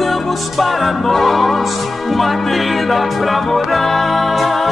façamos para nós uma tenda para morar.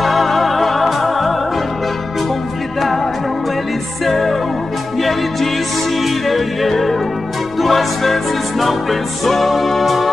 Convidaram Eliseu e ele disse: Irei eu. Duas vezes não pensou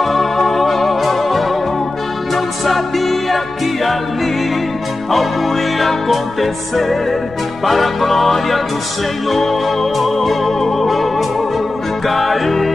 sabia que ali algo ia acontecer para a glória do Senhor. Caiu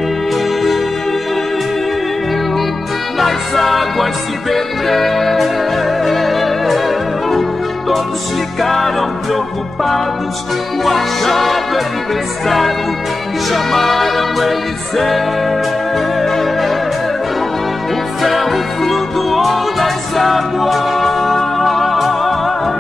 Todos ficaram preocupados. O achado é emprestado e chamaram Eliseu.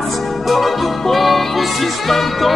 águas, todo o povo se espantou.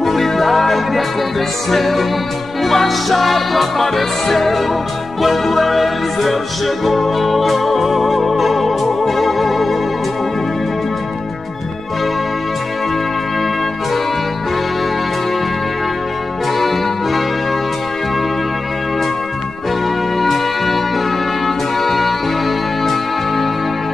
O milagre aconteceu, o machado apareceu Eliseu chegou.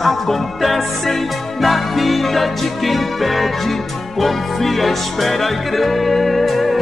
acontecem na vida de quem pede, confia, espera e crê.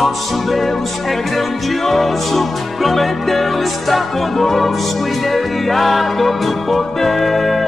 Nosso Deus é grandioso, prometeu estar conosco e nele há todo o poder.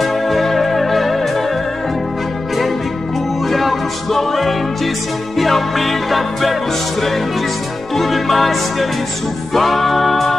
Ele cura os doentes e aumenta dos crentes, tudo mais que isso faz.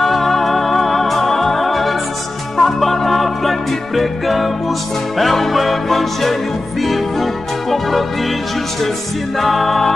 Pregamos é o Evangelho vivo, com prodígios e sinais.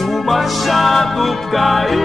O machado caiu,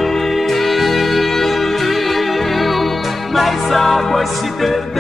nas águas se perdeu.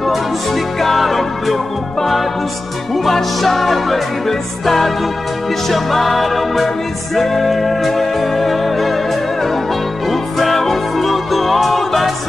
Todos ficaram preocupados. O machado é emprestado e chamaram Eliseu.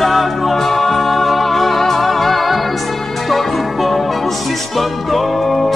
Águas, todo o povo se espantou.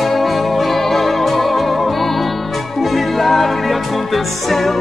O milagre aconteceu,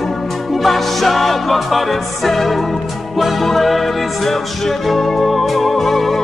o machado apareceu quando Eliseu chegou.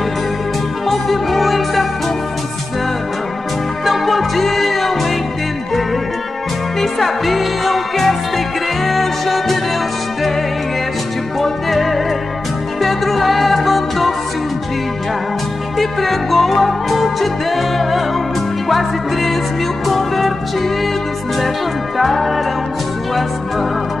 Três mil convertidos levantaram suas mãos.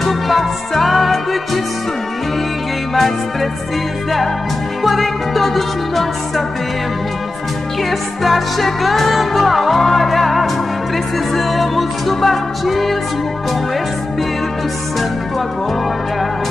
Do passado e disso ninguém mais precisa. Porém, todos nós sabemos que está chegando a hora. Precisamos do batismo com o Espírito Santo agora.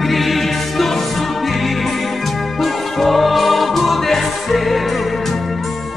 Cristo subir, o fogo descer,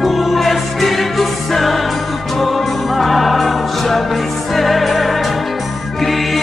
o Espírito Santo todo mal já vencer. Cristo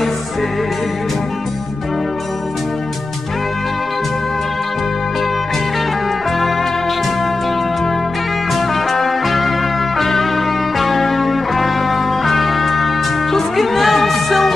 mal já vencer.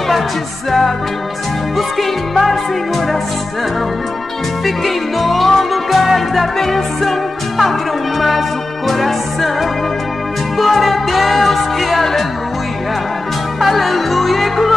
batizados, busquem mais em oração. Fiquem no lugar da bênção, abram mais o coração. Glória a Deus e aleluia, aleluia e glória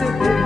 já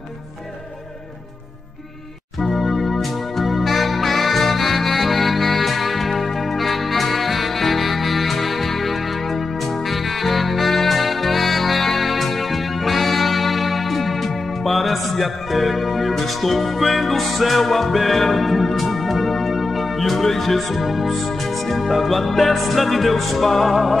de Deus Pai,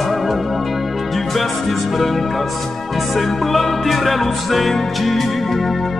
de vestes brancas e semblante reluzente,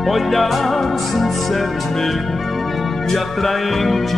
olhar sincero e atraente.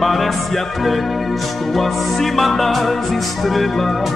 Parece até estou acima das estrelas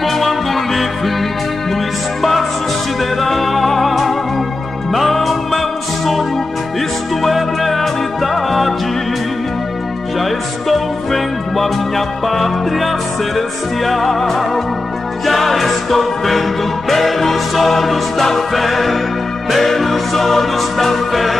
voando livre no espaço sideral. Não é um sonho, isto é realidade. Já estou a minha pátria celestial. Já estou vendo pelos olhos da fé, pelos olhos da fé,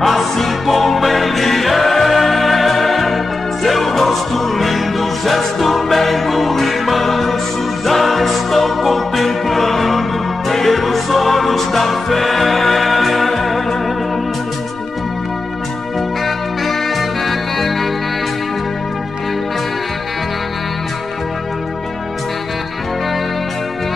assim como ele é.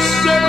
Ser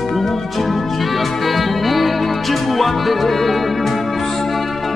o último, último dia quando o último adeus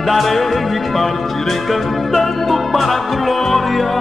darei e partirei cantando para a glória,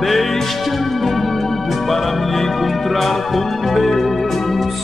deixando o mundo para me encontrar com Deus.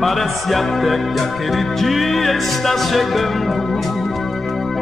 Parece até que aquele dia está chegando,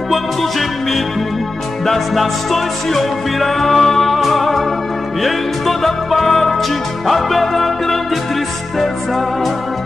quando o gemido das nações se ouvirá, e em toda parte haverá grande tristeza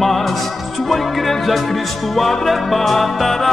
mas sua igreja Cristo arrebatará.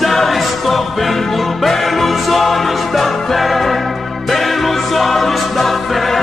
Já estou vendo pelos olhos da fé, pelos olhos da fé,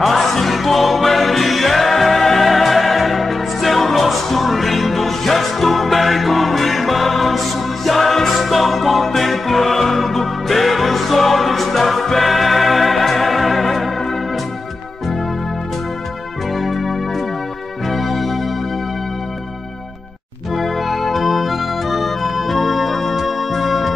assim como ele é. Seu rosto lindo, gesto meigo e manso, já estou contemplando pelos olhos da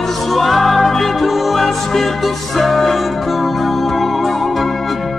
o suave do Espírito Santo.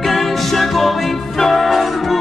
Quem chegou enfermo,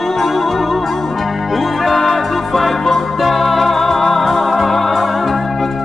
curado vai voltar.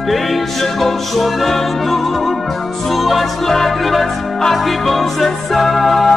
Quem chegou chorando, suas lágrimas aqui vão cessar.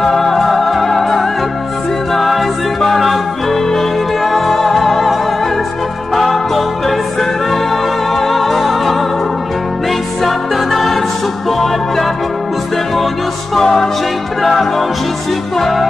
Longe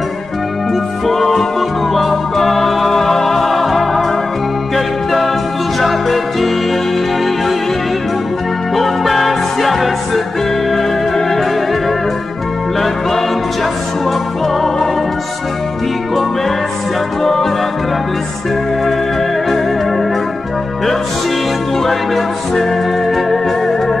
meu ser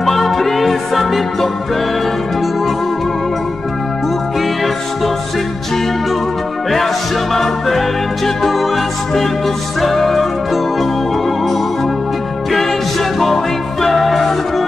uma brisa me tocando. O que estou sentindo é a chama ardente do Espírito Santo. Quem chegou enfermo,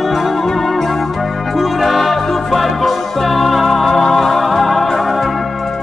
curado vai voltar.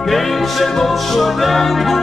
Quem chegou chorando,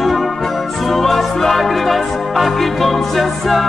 suas lágrimas aqui vão cessar.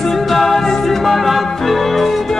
Sinais e maravilhas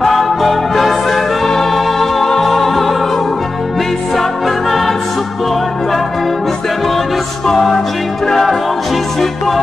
acontecerão. Nem Satanás suporta, os demônios fogem pra longe se vão.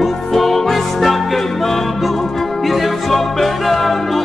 O fogo está queimando e Deus operando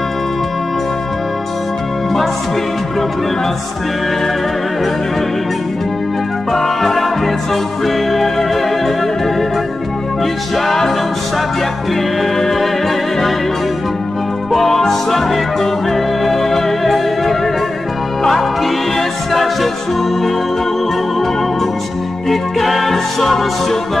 Jesus que quer solucionar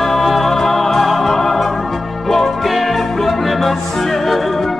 qualquer problema seu.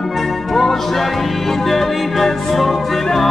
Hoje ainda ele resolverá.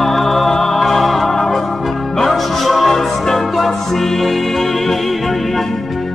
Não chores tanto assim,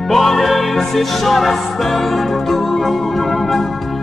porém se choras tanto,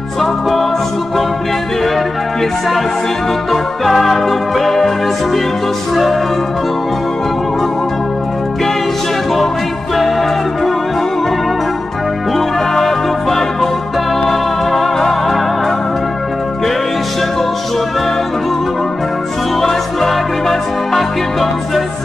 só posso compreender que estás sendo tocado pelo Espírito Santo.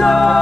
Cessar.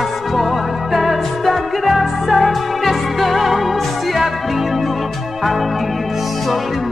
As portas da graça estão se abrindo aqui sobre nós.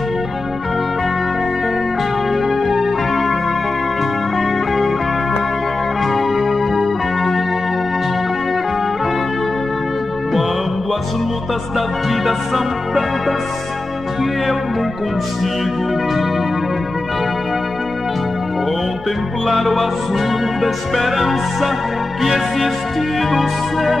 contemplar o azul da esperança que existe no céu.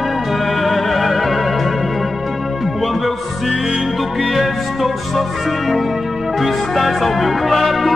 Quando eu sinto que estou sozinho, tu estás ao meu lado.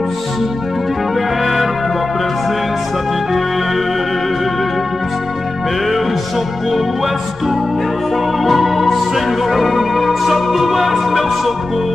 Eu sinto de perto a presença de Deus. Meu socorro és tu, Senhor. Só tu és meu socorro.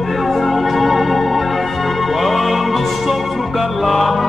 love.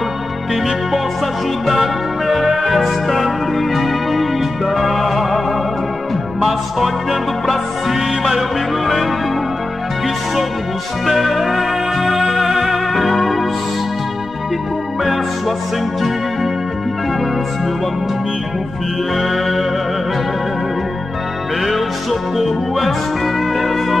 Meu socorro és tu,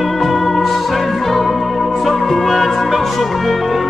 Senhor, só tu és meu socorro.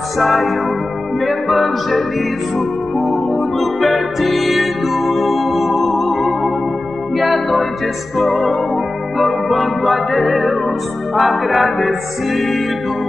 Saio, me evangelizo, o mundo perdido. E à noite estou louvando a Deus, agradecido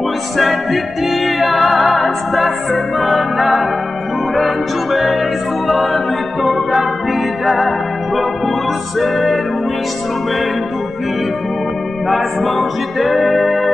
os sete dias da semana, durante o mês, o ano e toda a vida, procuro ser um instrumento vivo nas mãos de Deus.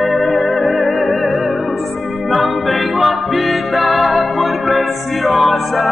Tenho a vida por preciosa,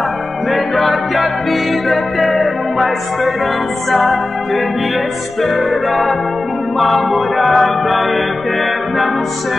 melhor que a vida é ter uma esperança que me espera, uma morada eterna no céu.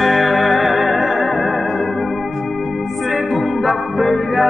Segunda-feira,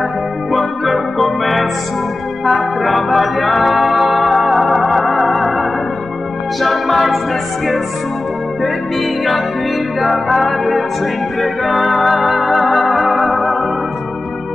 quando eu começo a trabalhar, jamais me esqueço de minha vida a Deus entregar.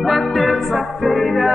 Na terça-feira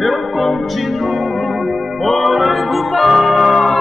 eu continuo orando mais.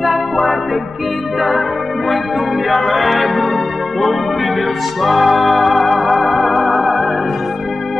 Na quarta e quinta, muito me alegro com Deus faz.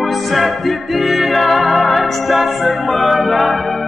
Os sete dias da semana,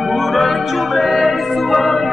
durante o mês, o ano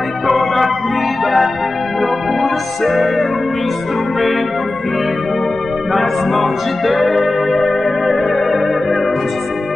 ser um instrumento vivo nas mãos de Deus.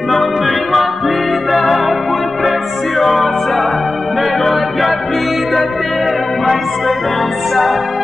Não tenho a vida por preciosa, melhor que a vida é ter uma esperança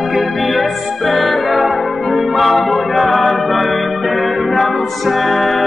que me espera, uma morada eterna no céu.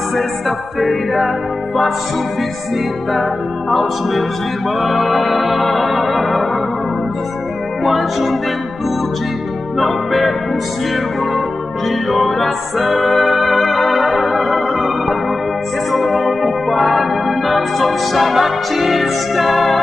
Sexta-feira faço visita aos meus irmãos. Com a juventude não perco um círculo de oração. Se sou ocupado, não sou sabatista.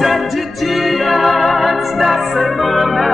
Sete dias da semana,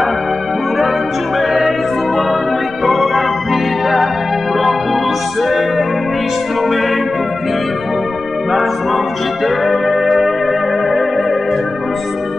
durante o mês, o ano e toda a vida, procuro ser um instrumento vivo nas mãos de Deus.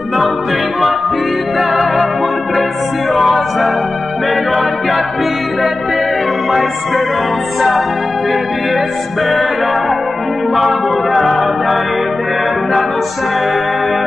Não tenho a vida por preciosa, melhor que a vida é ter uma esperança me espera, uma morada eterna no céu.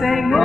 Senhor.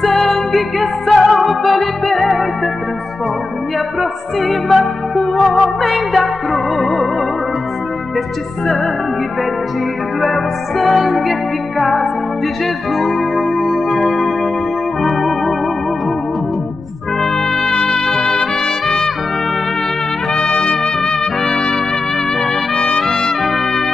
Sangue que salva, liberta, transforma e aproxima o homem da cruz. Este sangue vertido é o sangue eficaz de Jesus.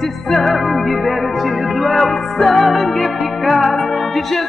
Este sangue vertido é o sangue eficaz de Jesus.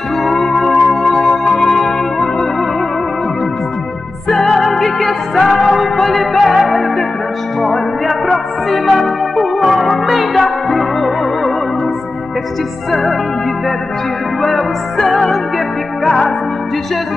Sangue que salva, liberta, transforma e aproxima o homem da cruz. Este sangue vertido é o sangue eficaz de Jesus.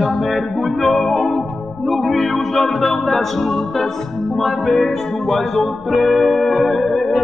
Já mergulhou no Rio Jordão das Lutas, uma vez, duas ou três,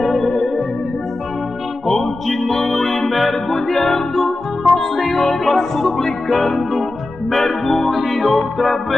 continue mergulhando, ao Senhor vá suplicando, mergulhe outra vez.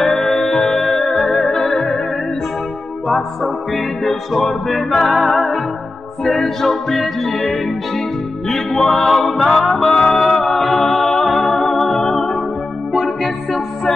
Faça o que Deus ordenar, seja obediente, igual na mão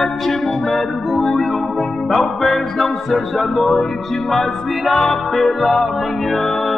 sétimo mergulho talvez não seja noite, mas virá pela manhã.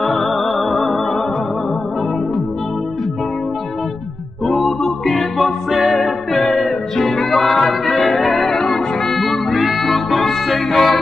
Tudo que você pediu a Deus no livro do Senhor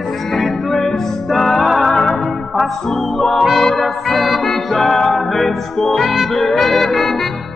escrito está. A sua oração já respondeu.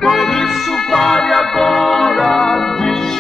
Por isso pare agora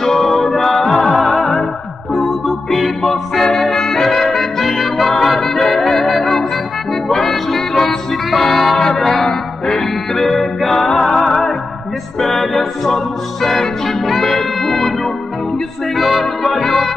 chorar. Tudo que você pediu a Deus, o anjo trouxe para entregar. Espere só no sétimo mergulho que o Senhor vai operar.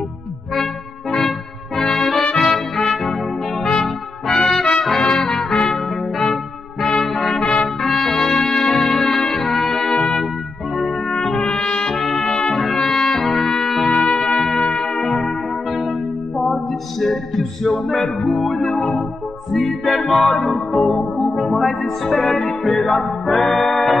Mergulho se demore um pouco, mas espere pela fé.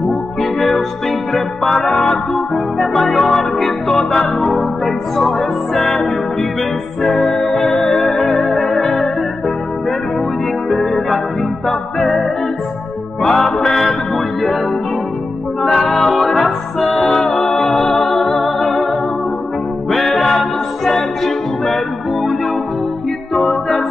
O que Deus tem preparado é maior que toda luta e só recebe o que vencer.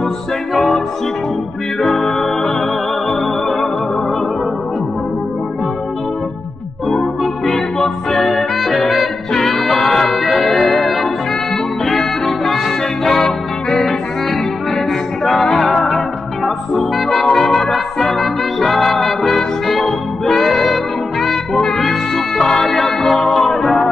Do Senhor se cumprirão.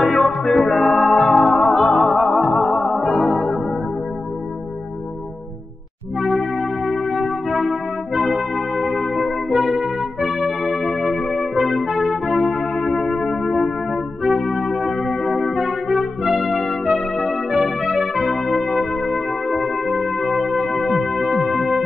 Vai operar.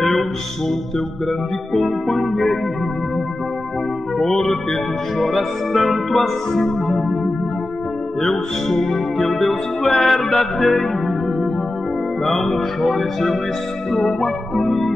Eu sou teu grande companheiro, porque tu choras tanto assim. Sou teu Deus verdadeiro, não chores, eu estou aqui.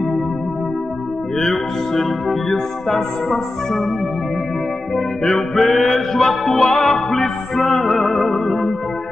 Eu sei o que estás passando, eu vejo a tua aflição.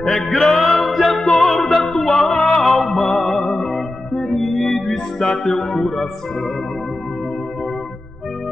É grande a dor da tua alma, ferido está teu coração.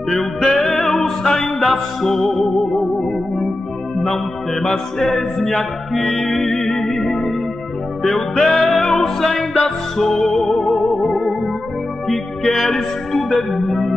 Teu Deus ainda sou, não temas, eis-me aqui. Teu Deus ainda sou, que queres tu de mim.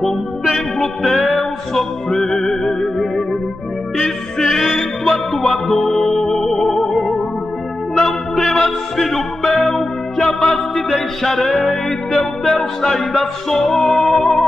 Contemplo teu sofrer e sinto a tua dor. Não temas, filho meu, jamais te deixarei, teu Deus ainda sou.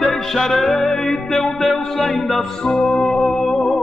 Deixarei, teu Deus ainda sou.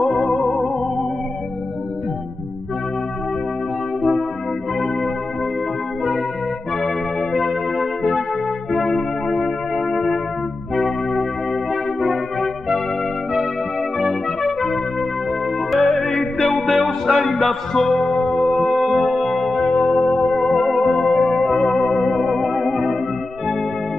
Teu Deus ainda sou.